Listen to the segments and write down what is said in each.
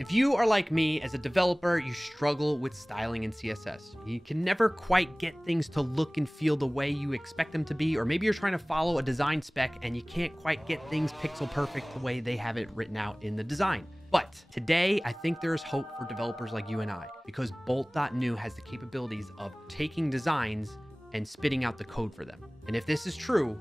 If you are like me as a developer, you struggle with styling in CSS. You can never quite get things to look and feel the way you expect them to be, or maybe you're trying to follow a design spec and you can't quite get things pixel perfect the way they have it written out in the design. But today, I think there's hope for developers like you and I, because Bolt.new has the capabilities of taking designs and spitting out the code for them. And if this is true,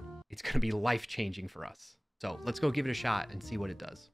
it's going to be life changing for us. So let's go give it a shot and see what it does.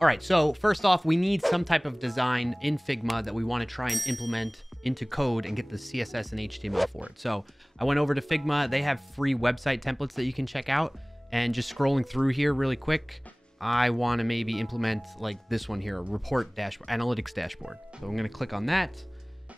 All right, so first off, we need some type of design in Figma that we want to try and implement into code and get the CSS and HTML for it. So I went over to Figma. They have free website templates that you can check out. And just scrolling through here really quick, I want to maybe implement like this one here, a report dashboard, analytics dashboard. So I'm going to click on that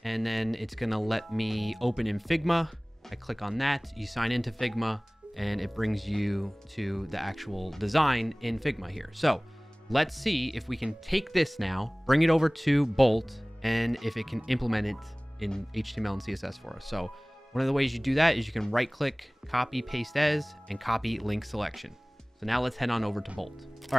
and then it's going to let me open in Figma. I click on that, you sign into Figma and it brings you to the actual design in Figma here. So let's see if we can take this now, bring it over to Bolt and if it can implement it in HTML and CSS for us. So one of the ways you do that is you can right click, copy, paste as, and copy link selection. So now let's head on over to Bolt. All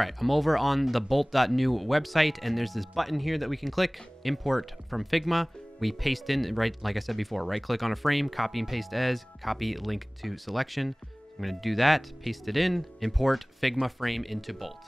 right, I'm over on the bolt.new website and there's this button here that we can click, import from Figma. We paste in, right, like I said before, right click on a frame, copy and paste as, copy link to selection. I'm gonna do that, paste it in, import Figma frame into Bolt.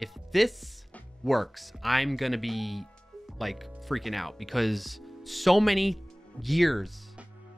If this works, I'm gonna be like freaking out because so many years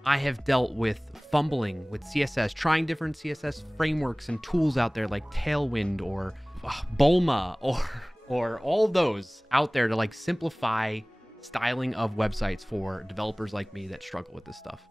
I have dealt with fumbling with CSS, trying different CSS frameworks and tools out there like Tailwind or uh, Bulma or or all those out there to like simplify styling of websites for developers like me that struggle with this stuff.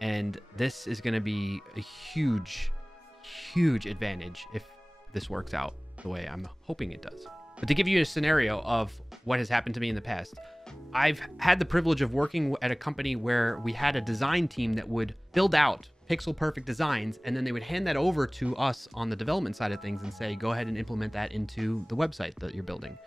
And this is going to be a huge huge advantage if this works out the way I'm hoping it does. But to give you a scenario of what has happened to me in the past, I've had the privilege of working at a company where we had a design team that would build out pixel perfect designs and then they would hand that over to us on the development side of things and say go ahead and implement that into the website that you're building.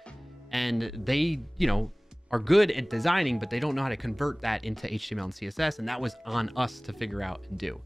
And they you know are good at designing but they don't know how to convert that into html and css and that was on us to figure out and do.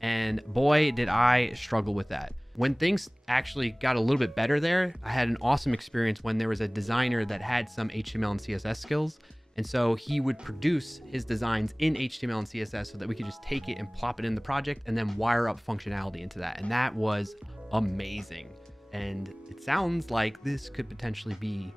And boy did i struggle with that when things actually got a little bit better there, I had an awesome experience when there was a designer that had some HTML and CSS skills. And so he would produce his designs in HTML and CSS so that we could just take it and plop it in the project and then wire up functionality into that. And that was amazing. And it sounds like this could potentially be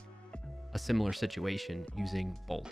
a similar situation using Bolt.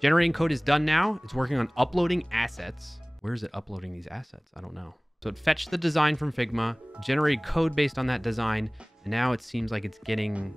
Generating code is done now. It's working on uploading assets. Where is it uploading these assets? I don't know. So it fetched the design from Figma, generated code based on that design, and now it seems like it's getting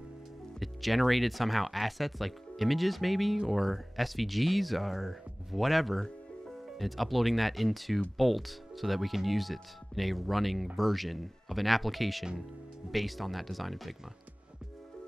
it generated somehow assets like images maybe or SVGs or whatever. And it's uploading that into Bolt so that we can use it in a running version of an application based on that design in Figma.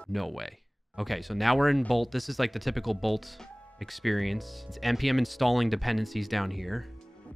No way. Okay, so now we're in Bolt. This is like the typical Bolt experience. It's npm installing dependencies down here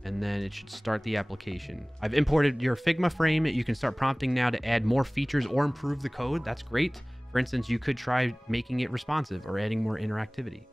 and then it should start the application. I've imported your Figma frame. You can start prompting now to add more features or improve the code. That's great. For instance, you could try making it responsive or adding more interactivity.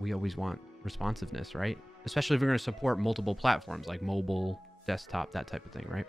We always want responsiveness, right? Especially if we're going to support multiple platforms like mobile, desktop, that type of thing, right?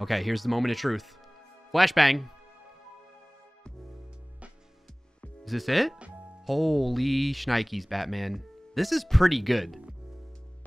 Okay, here's the moment of truth. Flashbang. Is this it? Holy shnikes, Batman. This is pretty good.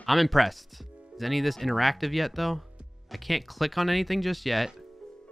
I'm impressed. Is any of this interactive yet, though? I can't click on anything just yet,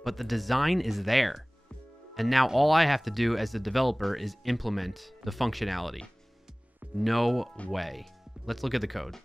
but the design is there. And now all I have to do as the developer is implement the functionality. No way. Let's look at the code.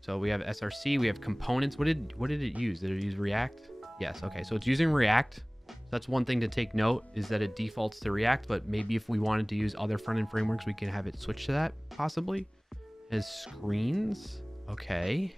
So we have SRC, we have components. What did what did it use? Did it use React? Yes, okay. So it's using React. That's one thing to take note is that it defaults to React, but maybe if we wanted to use other front-end frameworks, we can have it switch to that possibly. As screens. Okay.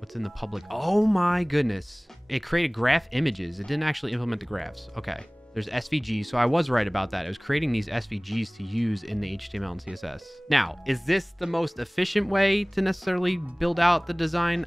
What's in the public? Oh my goodness. It created graph images. It didn't actually implement the graphs. Okay. There's SVGs. So I was right about that. It was creating these SVGs to use in the HTML and CSS. Now, is this the most efficient way to necessarily build out the design?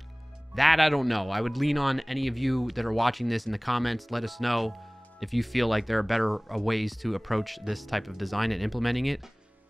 That I don't know. I would lean on any of you that are watching this in the comments. Let us know if you feel like there are better uh, ways to approach this type of design and implementing it.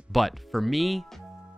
But for me,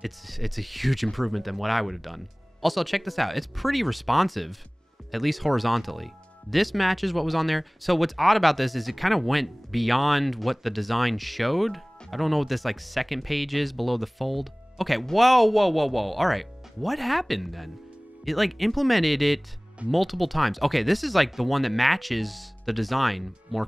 it's it's a huge improvement than what I would have done. Also, check this out. It's pretty responsive at least horizontally. This matches what was on there. So what's odd about this is it kind of went beyond what the design showed. I don't know what this like second page is below the fold. Okay, whoa, whoa, whoa, whoa. All right, what happened then? It like implemented it multiple times. Okay, this is like the one that matches the design more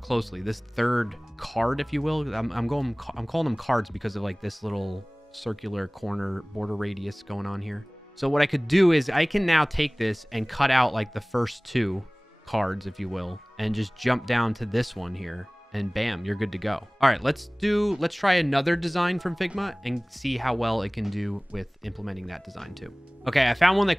closely. This third card, if you will. I'm, I'm going, I'm calling them cards because of like this little circular corner border radius going on here. So what I could do is I can now take this and cut out like the first two cards, if you will, and just jump down to this one here and bam, you're good to go. All right, let's do, let's try another design from Figma and see how well it can do with implementing that design too. Okay, I found one that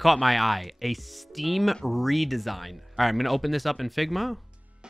caught my eye, a Steam redesign. All right, I'm gonna open this up in Figma.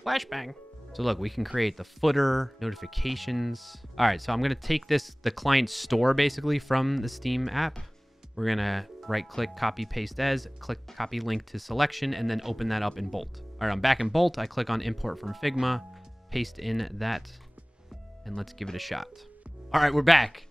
Flashbang. So look, we can create the footer, notifications. All right, so I'm gonna take this, the client store basically from the Steam app. We're gonna right click, copy, paste as, click copy link to selection, and then open that up in Bolt. All right, I'm back in Bolt. I click on import from Figma paste in that, and let's give it a shot. All right, we're back.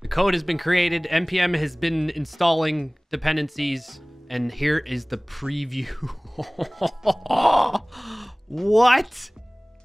The code has been created. NPM has been installing dependencies, and here is the preview. what?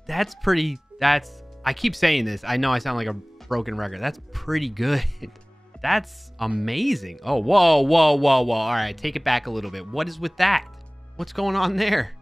That's pretty, that's, I keep saying this. I know I sound like a broken record. That's pretty good. That's amazing. Oh, whoa, whoa, whoa, whoa. All right, take it back a little bit. What is with that? What's going on there?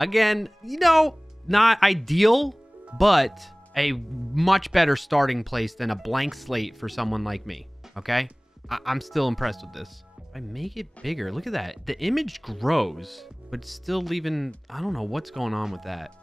Again, you know, not ideal, but a much better starting place than a blank slate for someone like me. Okay. I- am still impressed with this. I make it bigger. Look at that. The image grows, but still leaving, I don't know what's going on with that.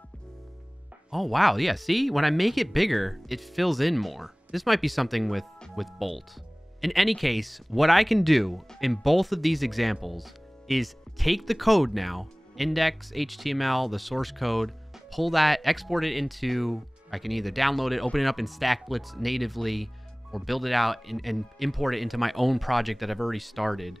Oh, wow. Yeah. See, when I make it bigger, it fills in more. This might be something with, with Bolt. In any case, what I can do in both of these examples is take the code now, index HTML, the source code, pull that, export it into, I can either download it, open it up in StackBlitz natively, or build it out and, and import it into my own project that I've already started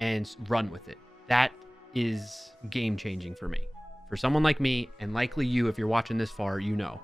and run with it. That is game changing for me. For someone like me, and likely you, if you're watching this far, you know,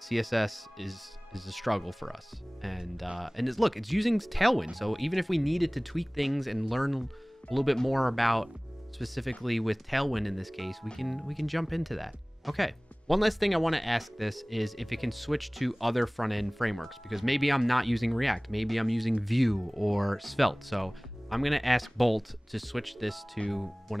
CSS is is a struggle for us. And uh, and it's, look, it's using Tailwind, so even if we needed to tweak things and learn a little bit more about specifically with Tailwind in this case, we can we can jump into that. Okay. One last thing I want to ask this is if it can switch to other front-end frameworks, because maybe I'm not using React, maybe I'm using Vue or Svelte. So I'm to ask Bolt to switch this to one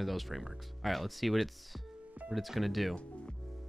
of those frameworks. All right, let's see what it's what it's to do.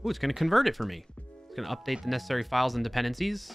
Oh, it's to convert it for me. To update the necessary files and dependencies.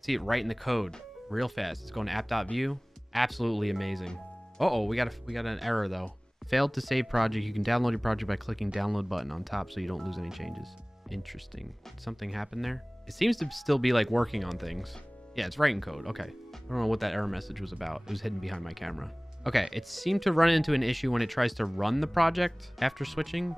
See it right in the code real fast. It's going to app.vue. Absolutely amazing. Uh-oh, we got a, we got an error though. Failed to save project. You can download your project by clicking download button on top so you don't lose any changes. Interesting. Something happened there? It seems to still be like working on things. Yeah, it's writing code. Okay. I don't know what that error message was about. It was hidden behind my camera. Okay, it seemed to run into an issue when it tries to run the project after switching.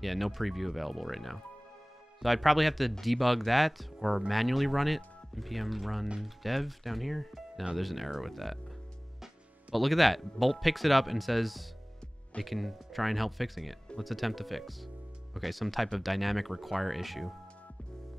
Yeah, no preview available right now. So I'd probably have to debug that or manually run it. npm run dev down here. No, there's an error with that. But look at that. Bolt picks it up and says it can try and help fixing it. Let's attempt to fix. Okay, some type of dynamic require issue.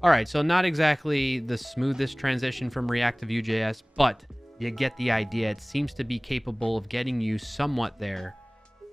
All right, so not exactly the smoothest transition from React to Vue.js, but you get the idea. It seems to be capable of getting you somewhat there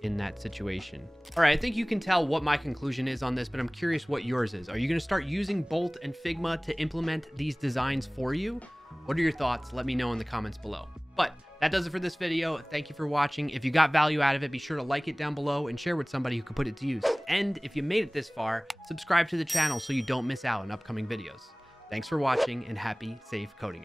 in that situation. All right, I think you can tell what my conclusion is on this, but I'm curious what yours is. Are you gonna start using Bolt and Figma to implement these designs for you? What are your thoughts? Let me know in the comments below. But that does it for this video. Thank you for watching. If you got value out of it, be sure to like it down below and share with somebody who could put it to use. And if you made it this far, subscribe to the channel so you don't miss out on upcoming videos. Thanks for watching and happy, safe coding,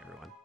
everyone.